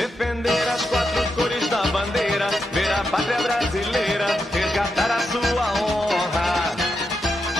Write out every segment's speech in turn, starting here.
defender as quatro cores da bandeira, ver a pátria brasileira, resgatar a sua honra.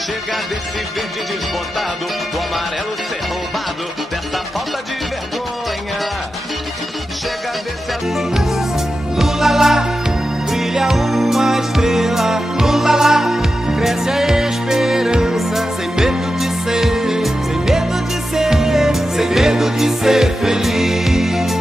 Chega desse verde desbotado, do amarelo ser roubado, dessa falta de vergonha. Chega desse azul. Lula lá, brilha uma estrela. Lula lá, cresce a esperança, sem medo de ser, sem medo de ser, sem medo de ser feliz.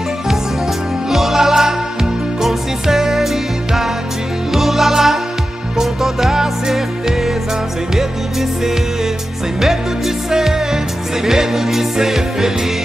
Sem medo de ser, sem medo de ser, sem medo de ser feliz.